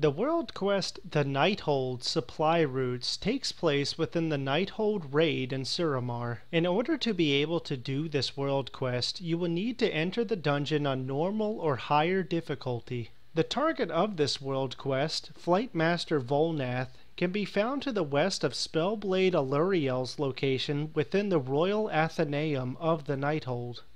The world quest The Nighthold Supply Routes takes place within the Nighthold raid in Suramar. In order to be able to do this world quest, you will need to enter the dungeon on normal or higher difficulty. The target of this world quest, Flight Master Volnath, can be found to the west of Spellblade Aluriel's location within the Royal Athenaeum of the Nighthold.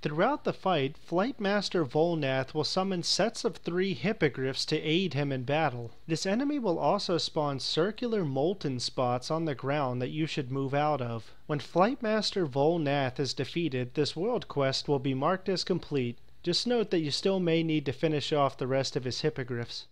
Throughout the fight, Flightmaster Volnath will summon sets of three hippogryphs to aid him in battle. This enemy will also spawn circular molten spots on the ground that you should move out of. When Flightmaster Volnath is defeated, this world quest will be marked as complete. Just note that you still may need to finish off the rest of his hippogryphs.